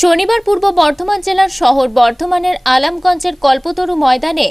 শনিবার পূর্ব বর্ধমান জেলার শহর বর্ধমানের আলামগঞ্জের কল্পতরু ময়দানে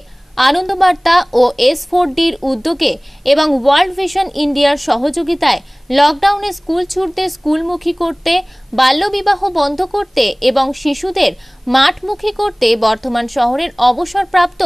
আনন্দবার্তা ও এস ফোর ডির উদ্যোগে এবং ওয়ার্ল্ড ভিশন ইন্ডিয়ার সহযোগিতায় লকডাউনে স্কুল ছুটতে, স্কুলমুখী করতে, বাল্যবিবাহ বন্ধ করতে এবং শিশুদের মাঠমুখী করতে বর্ধমান শহরের অবসরপ্রাপ্ত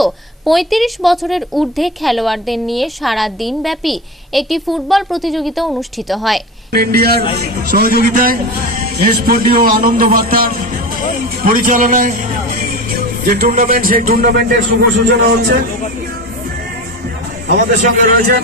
পঁয়ত্রিশ বছরের ঊর্ধ্বে খেলোয়াড়দের নিয়ে সারা দিনব্যাপী একটি ফুটবল প্রতিযোগিতা অনুষ্ঠিত হয়। এসপোর্টি ও আনন্দ বার্তার পরিচালনায় যে টুর্নামেন্ট সেই টুর্নামেন্টের শুভ সূচনা হচ্ছে। আমাদের সঙ্গে রয়েছেন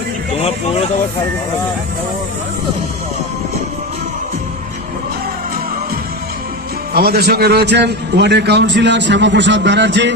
আমাদের সঙ্গে রয়েছেন ওয়ার্ডের কাউন্সিলর শ্যামাপ্রসাদ ব্যানার্জি,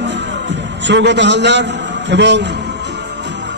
সৌগত হালদার এবং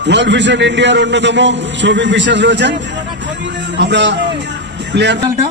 ওয়ার্ল্ড ভিশন ইন্ডিয়ার অন্যতম সৌভিক বিশ্বাস রয়েছেন। আমরা প্লেয়ার দলটা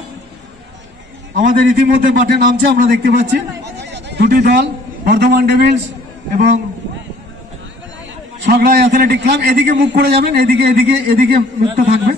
আমাদের ইতিমধ্যে মাঠে নামছে, আমরা দেখতে পাচ্ছি। দুটি দল, বর্ধমান ডেভিলস এবং সগড়াই অ্যাথলেটিক ক্লাব, এদিকে মুখ করে যাবেন, এদিকে এদিকে এদিকে মুক্ত থাকবে।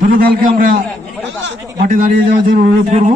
দুটো দলকে আমরা মাঠে দাঁড়িয়ে যাওয়ার জন্য অনুরোধ করব।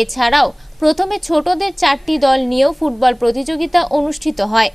এছাড়াও প্রথমে ছোটদের চারটি দল নিয়েও ফুটবল প্রতিযোগিতা অনুষ্ঠিত হয়।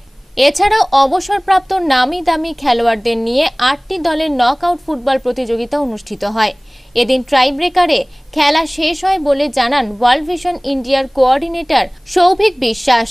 এছাড়াও অবসরপ্রাপ্ত নামি দামি খেলোয়াড়দের নিয়ে আটটি দলের নকআউট ফুটবল প্রতিযোগিতা অনুষ্ঠিট হয়। এদিন ট্রাইব্রেকারে খেলা শেষ হয় বলে জানান ওয়ার্ল্ড ভিশন ইন্ডিয়ার কোঅর্ডিনেটর সৌভিক বিশ্বাস।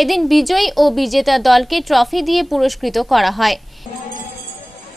এদিন বিজয়ী ও বিজেতা দলকে ট্রফি দিয়ে পুরস্কৃত করা হয়।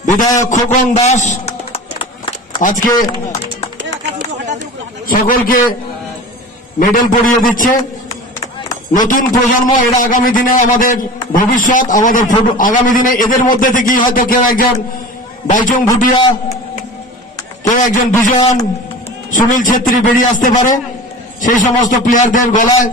বিধায়ক খোকন দাস, আজকে সকলকে মেডেল পরিয়ে দিচ্ছে। নতুন প্রজন্ম এরা আগামী দিনে আমাদের ভবিষ্যৎ, আমাদের আগামী দিনে এদের মধ্যে থেকেই হয়তো কেউ একজন বাইচং ভুটিয়া, কেউ একজন বিজয়ন সুনীল ছেত্রী বেরিয়ে আসতে পারে। সেই সমস্ত প্লেয়ারদের গলায়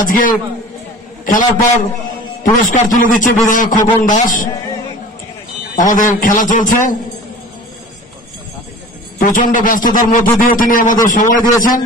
আজকে খেলার পর পুরস্কার তুলে দিচ্ছে বিধায়ক খোকন দাস। আমাদের খেলা চলছে। প্রচণ্ড ব্যস্ততার মধ্যে দিয়ে তিনি আমাদের সময় দিয়েছেন।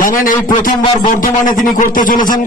জানেন, এই প্রথমবার বর্ধমানে তিনি করতে চলেছেন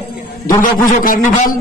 দুর্গাপুজো কার্নিভাল।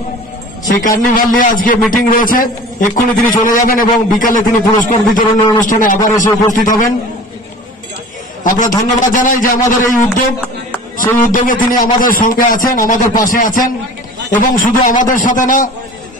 সেই কার্নিভাল নিয়ে আজকে মিটিং রয়েছে। এক্ষুনি তিনি চলে যাবেন এবং বিকালে তিনি পুরস্কার বিতরণের অনুষ্ঠানে আবার এসে উপস্থিত হবেন। আমরা ধন্যবাদ জানাই যে আমাদের এই উদ্যোগ, সেই উদ্যোগে তিনি আমাদের সঙ্গে আছেন, আমাদের পাশে আছেন এবং শুধু আমাদের সাথে না,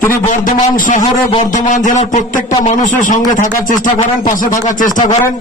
তিনি বর্ধমান শহরে, বর্ধমান জেলার প্রত্যেকটা মানুষের সঙ্গে থাকার চেষ্টা করেন, পাশে থাকার চেষ্টা করেন।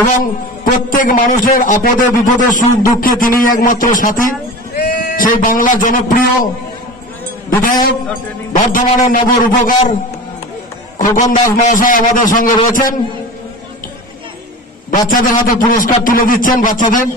এবং প্রত্যেক মানুষের আপদে, বিপদে, সুখ, দুঃখে তিনি একমাত্র সাথী। সেই বাংলার জনপ্রিয় বিধায়ক বর্ধমানের নবর উপকার খোকন দাস মহাশয় আমাদের সঙ্গে রয়েছেন। বাচ্চাদের হাতে পুরস্কার তুলে দিচ্ছেন বাচ্চাদের।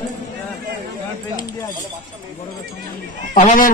আমাদের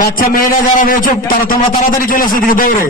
বাচ্চা মেয়েরা যারা রয়েছে, তারা তোমরা তাড়াতাড়ি চলে এসো দৌড়ে।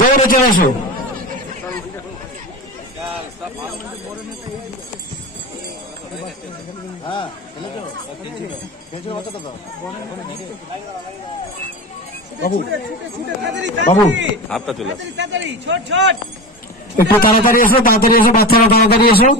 দৌড়ে চলে এসো। বাবু। বাবু। হাতটা চলে তাড়াতাড়ি ছোট ছোট। একটু তাড়াতাড়ি এসো তাড়াতাড়ি এসো বাচ্চারা তাড়াতাড়ি এসো।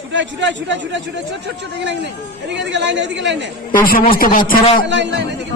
ছুটাই ছুটাই ছুটাই ছুটাই ছুটাই ছোট ছোট ছোট এখানে এখানে এদিকে এদিকে লাইনে এদিকে লাইনে। এই সমস্ত বাচ্চারা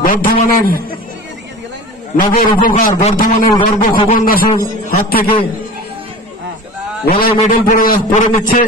বর্ধমানের নগর উপকার বর্ধমানের গর্ব খোকন দাসের হাত থেকে গলায় মেডেল পরে পরে নিচ্ছে।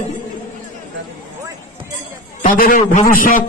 তাদেরও ভবিষ্যৎ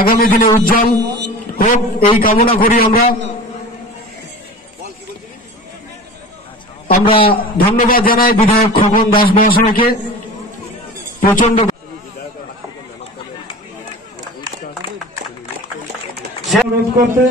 আগামী দিনে উজ্জ্বল হোক। এই কামনা করি আমরা। আমরা ধন্যবাদ জানাই বিধায়ক খোকন দাস মহাশয়কে। প্রচণ্ড রোধ করতে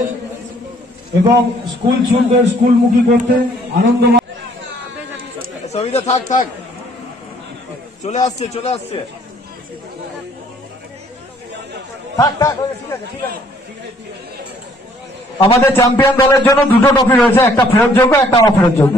এবং স্কুল ছুটদের স্কুলমুখী করতে আনন্দ সবিতা থাক থাক। চলে আসছে চলে আসছে। আমাদের চ্যাম্পিয়ন দলের জন্য দুটো ট্রফি রয়েছে, একটা ফেরতযোগ্য, একটা অফেরতযোগ্য।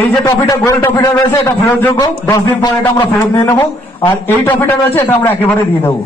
এই যে ট্রফিটা গোল ট্রফিটা রয়েছে, এটা ফেরতযোগ্য। দশ দিন পর এটা আমরা ফেরত নিয়ে নেব। আর এই ট্রফিটা রয়েছে, এটা আমরা একেবারে দিয়ে দেবো।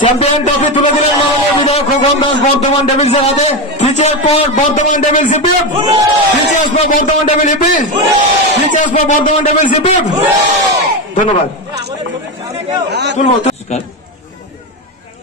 চ্যাম্পিয়ন ট্রফি তুলে দিলেন বিধায়ক খোকন দাস, বর্ধমান ডেভিলসের হাতে। ফিচার পর বর্ধমান ডেভিলস হিপিপ ফিচার্স পর বর্ধমান ডেভিল হিপিপ ফিচার্স পর বর্ধমান ডেভিলস হিপিপ ধন্যবাদ।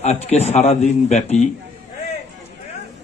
আজকে সারাদিন ব্যাপী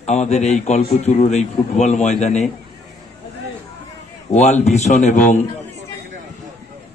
আমাদের এই কল্পতরুর এই ফুটবল ময়দানে ওয়াল ভিশন এবং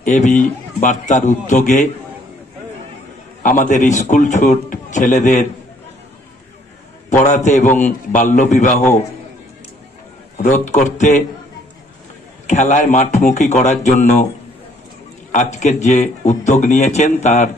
এবি বার্তার উদ্যোগে আমাদের স্কুল ছোট ছেলেদের পড়াতে এবং বাল্যবিবাহ রোধ করতে, খেলায় মাঠমুখী করার জন্য আজকের যে উদ্যোগ নিয়েছেন তার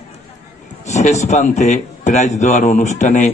শেষ প্রান্তে প্রাইজ দেওয়ার অনুষ্ঠানে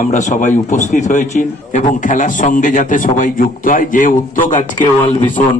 আমরা সবাই উপস্থিত হয়েছি এবং খেলার সঙ্গে যাতে সবাই যুক্ত হয়, যে উদ্যোগ আজকে ওয়ার্ল্ড ভিশন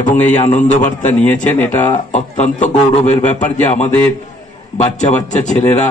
এবং এই আনন্দ বার্তা নিয়েছেন, এটা অত্যন্ত গৌরবের ব্যাপার যে আমাদের বাচ্চা বাচ্চা ছেলেরা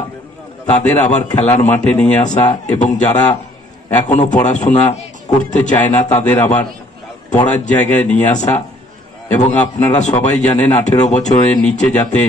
তাদের আবার খেলার মাঠে নিয়ে আসা এবং যারা এখনও পড়াশোনা করতে চায় না, তাদের আবার পড়ার জায়গায় নিয়ে আসা। এবং আপনারা সবাই জানেন আঠেরো বছরের নিচে যাতে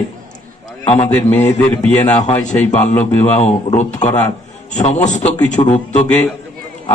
আমাদের মেয়েদের বিয়ে না হয়, সেই বাল্য বিবাহ রোধ করার সমস্ত কিছুর উদ্যোগে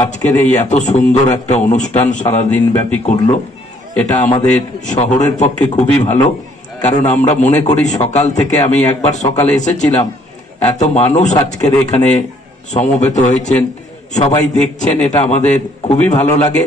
আজকের এই এত সুন্দর একটা অনুষ্ঠান সারাদিন ব্যাপী করল। এটা আমাদের শহরের পক্ষে খুবই ভালো। কারণ আমরা মনে করি সকাল থেকে আমি একবার সকালে এসেছিলাম। এত মানুষ আজকের এখানে সমবেত হয়েছেন। সবাই দেখছেন, এটা আমাদের খুবই ভালো লাগে।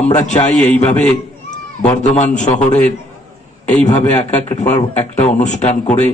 আমরা চাই এইভাবে বর্ধমান শহরের এইভাবে এক একবার একটা অনুষ্ঠান করে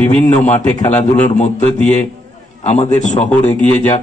বিভিন্ন মাঠে খেলাধুলোর মধ্য দিয়ে আমাদের শহর এগিয়ে যাক।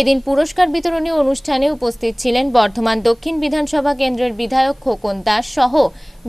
এদিন পুরস্কার বিতরণী অনুষ্ঠানে উপস্থিত ছিলেন বর্ধমান দক্ষিণ বিধানসভা কেন্দ্রের বিধায়ক খোকন দাস সহ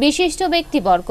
বিশিষ্ট ব্যক্তিবর্গ।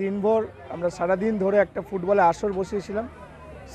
দিনভর আমরা সারাদিন ধরে একটা ফুটবলে আসর বসিয়েছিলাম।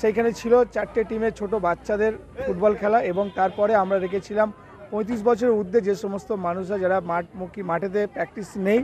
সেইখানে ছিল চারটে টিমের ছোট বাচ্চাদের ফুটবল খেলা এবং তারপরে আমরা রেখেছিলাম পঁয়ত্রিশ বছরের ঊর্ধ্বে যে সমস্ত মানুষরা যারা মাঠমুখী মাঠেতে প্র্যাকটিস নেই,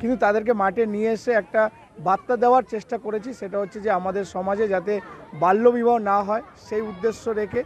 কিন্তু তাদেরকে মাঠে নিয়ে এসে একটা বার্তা দেওয়ার চেষ্টা করেছি, সেটা হচ্ছে যে আমাদের সমাজে যাতে বাল্যবিবাহ না হয়, সেই উদ্দেশ্য রেখে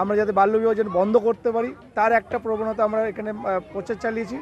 আমরা যাতে বাল্যবিবাহ যেন বন্ধ করতে পারি, তার একটা প্রবণতা আমরা এখানে প্রচার চালিয়েছি।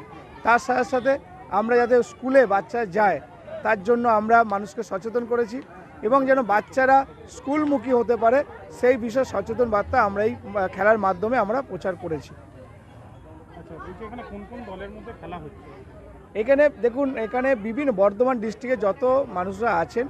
তার সাথে সাথে আমরা যাতে স্কুলে বাচ্চা যায়, তার জন্য আমরা মানুষকে সচেতন করেছি এবং যেন বাচ্চারা স্কুলমুখী হতে পারে, সেই বিষয়ে সচেতন বার্তা আমরা এই খেলার মাধ্যমে আমরা প্রচার করেছি। এখানে দেখুন, এখানে বিভিন্ন বর্ধমান ডিস্ট্রিক্টে যত মানুষরা আছেন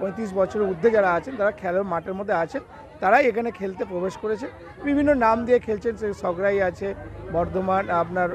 পঁয়ত্রিশ বছরের ঊর্ধ্বে যারা আছেন, তারা খেলার মাঠের মধ্যে আছেন, তারাই এখানে খেলতে প্রবেশ করেছে। বিভিন্ন নাম দিয়ে খেলছেন, সে সগরাই আছে, বর্ধমান, আপনার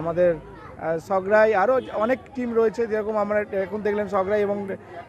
আমাদের সগরাই আরও অনেক টিম রয়েছে, যেরকম আমরা এখন দেখলেন সগরাই এবং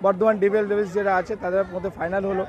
বর্ধমান ডিবেল ডেভিলস যারা আছে, তাদের মধ্যে ফাইনাল হলো।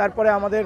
তারপরে আমাদের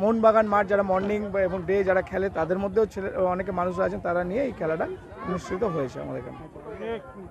মোহনবাগান মাঠ যারা মর্নিং এবং ডে যারা খেলে তাদের মধ্যেও ছেলে অনেকে মানুষ আছেন তারা নিয়ে এই খেলাটা অনুষ্ঠিত হয়েছে আমাদের এখানে।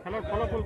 খেলার ফলাফল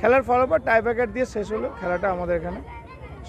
খেলার ফলাফল টাই ব্রেকার দিয়ে শেষ হলো খেলাটা আমাদের এখানে।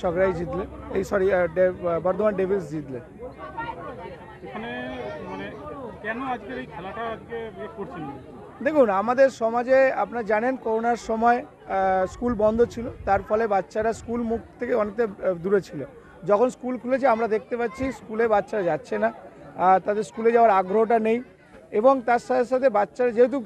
সগরাই জিতলে। এই সরি বর্ধমান ডেভিলস জিতলে। মানে দেখুন আমাদের সমাজে আপনারা জানেন করোনার সময় স্কুল বন্ধ ছিল। তার ফলে বাচ্চারা স্কুল মুখ থেকে অনেকটা দূরে ছিল। যখন স্কুল খুলেছে, আমরা দেখতে পাচ্ছি স্কুলে বাচ্চারা যাচ্ছে না তাদের স্কুলে যাওয়ার আগ্রহটা নেই এবং তার সাথে সাথে বাচ্চারা যেহেতু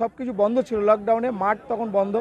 সব কিছু বন্ধ ছিল লকডাউনে মাঠ তখন বন্ধ।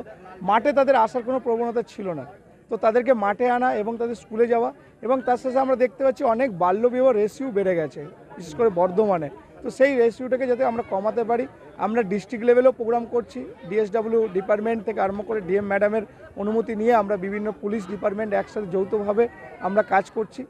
মাঠে তাদের আসার কোনো প্রবণতা ছিল না। তো তাদেরকে মাঠে আনা এবং তাদের স্কুলে যাওয়া এবং তার সাথে আমরা দেখতে পাচ্ছি অনেক বাল্যবিবাহ রেশিও বেড়ে গেছে, বিশেষ করে বর্ধমানে। তো সেই রেশিওটাকে যাতে আমরা কমাতে পারি, আমরা ডিস্ট্রিক্ট লেভেলেও প্রোগ্রাম করছি। ডিএসডাব্লিউ ডিপার্টমেন্ট থেকে আরম্ভ করে ডিএম ম্যাডামের অনুমতি নিয়ে আমরা বিভিন্ন পুলিশ ডিপার্টমেন্ট একসাথে যৌথভাবে আমরা কাজ করছি।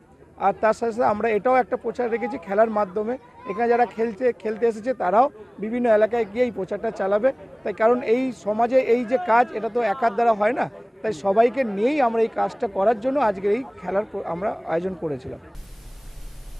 আর তার সাথে সাথে আমরা এটাও একটা প্রচার রেখেছি খেলার মাধ্যমে। এখানে যারা খেলছে, খেলতে এসেছে তারাও বিভিন্ন এলাকায় গিয়ে এই প্রচারটা চালাবে। তাই কারণ এই সমাজে এই যে কাজ, এটা তো একার দ্বারা হয় না। তাই সবাইকে নিয়েই আমরা এই কাজটা করার জন্য আজকের এই খেলার আমরা আয়োজন করেছিলাম।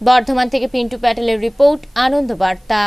বর্ধমান থেকে পিন্টু প্যাটেলের রিপোর্ট আনন্দ বার্তা।